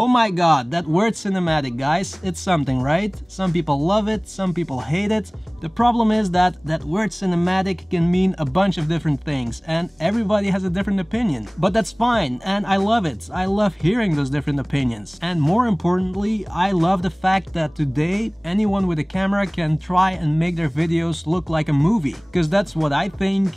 Oh my god, that word cinematic, guys, it's something, right? Some people love it, some people hate it. The problem is that that word cinematic can mean a bunch of different things, and everybody has a different opinion. But that's fine, and I love it. I love hearing those different opinions. And more importantly, I love the fact that today, anyone with a camera can try and make their videos look like a movie. Because that's what I think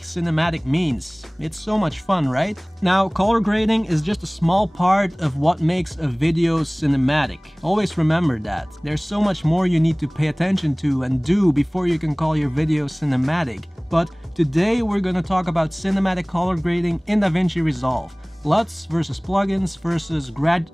cinematic means. It's so much fun, right? Now, color grading is just a small part of what makes a video cinematic. Always remember that. There's so much more you need to pay attention to and do before you can call your video cinematic. But today we're gonna talk about cinematic color grading in DaVinci Resolve. LUTs versus plugins versus grad...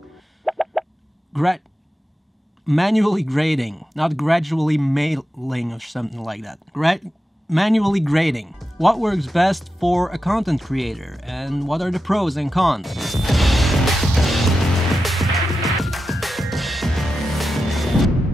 grad... manually grading, not gradually mailing or something like that. Grad manually grading. What works best for a content creator and what are the pros and cons?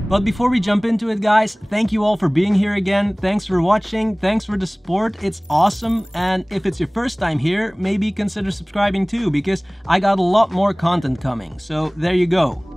But before we jump into it guys, thank you all for being here again, thanks for watching, thanks for the support, it's awesome, and if it's your first time here, maybe consider subscribing too, because I got a lot more content coming, so there you go.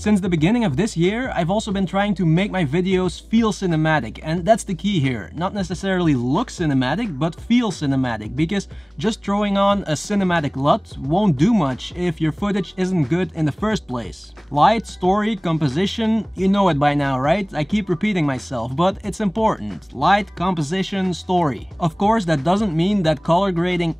Since the beginning of this year, I've also been trying to make my videos feel cinematic, and that's the key here. Not necessarily look cinematic, but feel cinematic, because just throwing on a cinematic LUT won't do much if your footage isn't good in the first place. Light, story, composition, you know it by now, right? I keep repeating myself, but it's important. Light, composition, story. Of course, that doesn't mean that color grading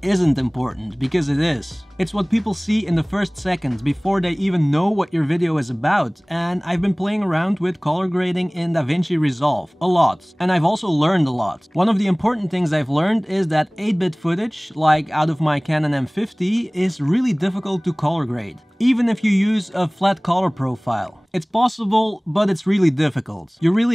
isn't important, because it is. It's what people see in the first seconds before they even know what your video is about. Out and I've been playing around with color grading in DaVinci Resolve a lot. And I've also learned a lot. One of the important things I've learned is that 8-bit footage, like out of my Canon M50, is really difficult to color grade even if you use a flat color profile. It's possible, but it's really difficult. You really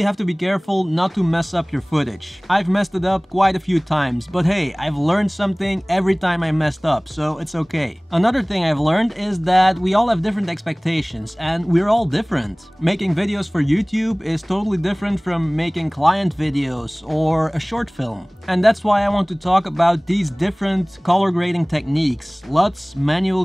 have to be careful not to mess up your footage. I've messed it up quite a few times, but hey, I've learned something every time I messed up, so it's okay. Another thing I've learned is that we all have different expectations, and we're all different. Making videos for YouTube is totally different from making client videos or a short film. And that's why I want to talk about these different color grading techniques, LUTs, manual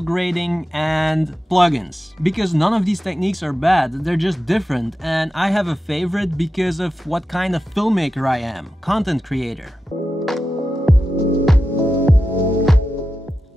grading, and plugins. Because none of these techniques are bad, they're just different and I have a favorite because of what kind of filmmaker I am, content creator.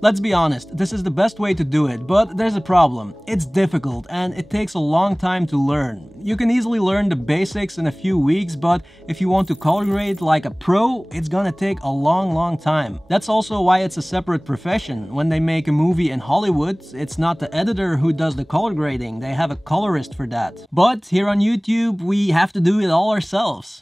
Let's be honest, this is the best way to do it, but there's a problem. It's difficult and it takes a long time to learn. You can easily learn the basics in a few weeks, but if you want to color grade like a pro, it's gonna take a long, long time. That's also why it's a separate profession. When they make a movie in Hollywood, it's not the editor who does the color grading, they have a colorist for that. But here on YouTube, we have to do it all ourselves.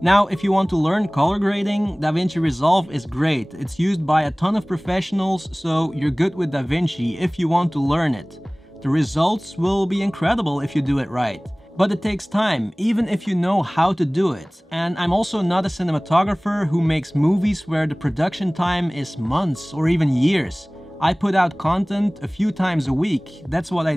Now, if you want to learn color grading, DaVinci Resolve is great. It's used by a ton of professionals, so you're good with DaVinci if you want to learn it. The results will be incredible if you do it right. But it takes time, even if you know how to do it. And I'm also not a cinematographer who makes movies where the production time is months or even years. I put out content a few times a week. That's what I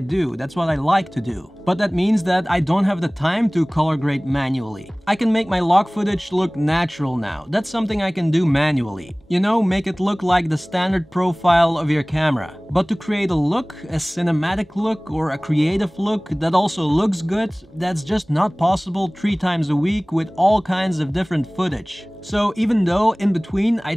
do. That's what I like to do. But that means that I don't have the time to color grade manually. I can make my log footage look natural now. That's something I can do manually. You know, make it look like the standard profile of your camera. But to create a look, a cinematic look or a creative look that also looks good, that's just not possible three times a week with all kinds of different footage. So even though in between I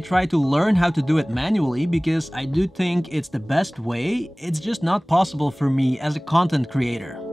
try to learn how to do it manually because I do think it's the best way, it's just not possible for me as a content creator.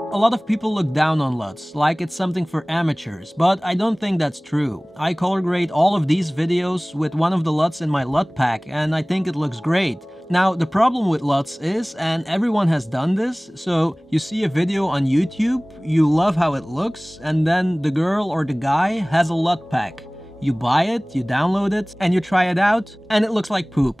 A lot of people look down on LUTs, like it's something for amateurs, but I don't think that's true. I color grade all of these videos with one of the LUTs in my LUT pack and I think it looks great. Now the problem with LUTs is, and everyone has done this, so you see a video on YouTube, you love how it looks, and then the girl or the guy has a LUT pack. You buy it, you download it, and you try it out, and it looks like poop.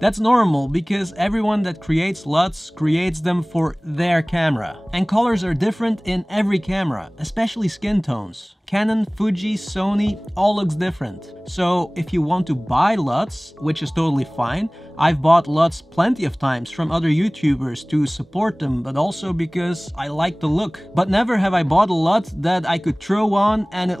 That's normal because everyone that creates LUTs creates them for their camera. And colors are different in every camera, especially skin tones. Canon, Fuji, Sony, all looks different. So if you want to buy LUTs, which is totally fine, I've bought LUTs plenty of times from other YouTubers to support them, but also because I like the look. But never have I bought a LUT that I could throw on and it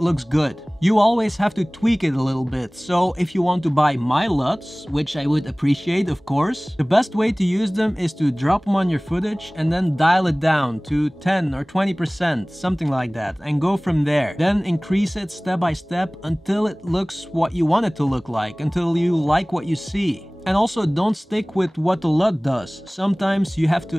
looks good. You always have to tweak it a little bit, so if you want to buy my LUTs, which I would appreciate of course, the best way to use them is to drop them on your footage and then dial it down to 10 or 20%, something like that, and go from there. Then increase it step by step until it looks what you want it to look like, until you like what you see. And also don't stick with what the LUT does. Sometimes you have to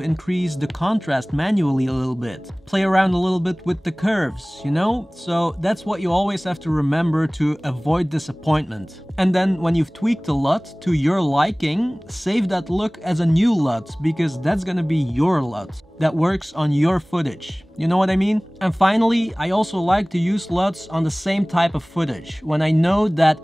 increase the contrast manually a little bit. Play around a little bit with the curves, you know? So that's what you always have to remember to avoid disappointment. And then when you've tweaked the LUT to your liking, save that look as a new LUT because that's gonna be your LUT that works on your footage. You know what I mean? And finally, I also like to use LUTs on the same type of footage, when I know that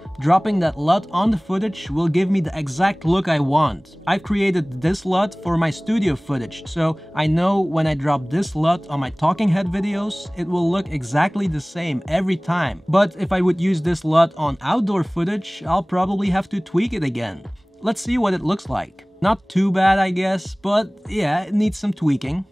dropping that LUT on the footage will give me the exact look I want. I've created this LUT for my studio footage, so I know when I drop this LUT on my talking head videos, it will look exactly the same every time. But if I would use this LUT on outdoor footage, I'll probably have to tweak it again. Let's see what it looks like. Not too bad I guess, but yeah, it needs some tweaking.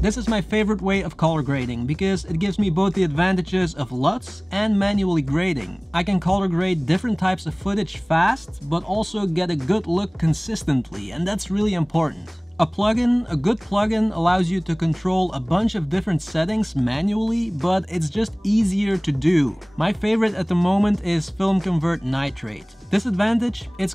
This is my favorite way of color grading because it gives me both the advantages of LUTs and manually grading. I can color grade different types of footage fast, but also get a good look consistently, and that's really important. A plugin, a good plugin allows you to control a bunch of different settings manually, but it's just easier to do. My favorite at the moment is FilmConvert Nitrate. Disadvantage? It's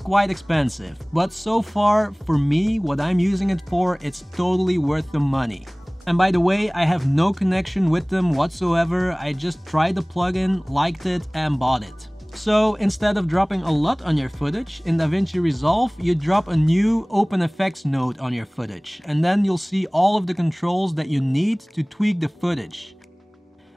quite expensive, but so far, for me, what I'm using it for, it's totally worth the money. And by the way, I have no connection with them whatsoever, I just tried the plugin, liked it, and bought it. So instead of dropping a LUT on your footage, in DaVinci Resolve, you drop a new OpenEffects node on your footage, and then you'll see all of the controls that you need to tweak the footage.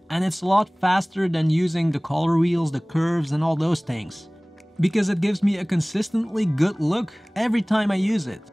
And it's a lot faster than using the color wheels, the curves, and all those things. Because it gives me a consistently good look every time I use it.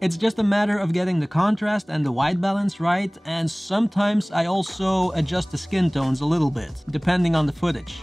It's just a matter of getting the contrast and the white balance right, and sometimes I also adjust the skin tones a little bit, depending on the footage.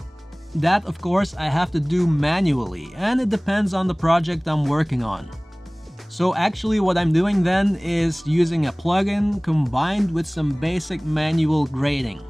That, of course, I have to do manually, and it depends on the project I'm working on. So actually what I'm doing then is using a plugin combined with some basic manual grading.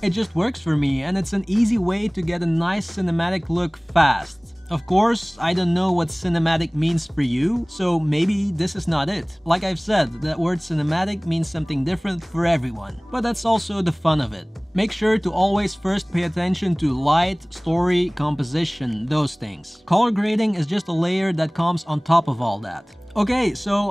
It just works for me and it's an easy way to get a nice cinematic look fast. Of course, I don't know what cinematic means for you, so maybe this is not it. Like I've said, that word cinematic means something different for everyone, but that's also the fun of it. Make sure to always first pay attention to light, story, composition, those things. Color grading is just a layer that comes on top of all that. Okay, so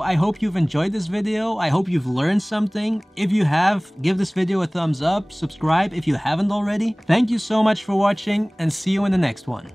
I hope you've enjoyed this video, I hope you've learned something. If you have, give this video a thumbs up, subscribe if you haven't already. Thank you so much for watching and see you in the next one.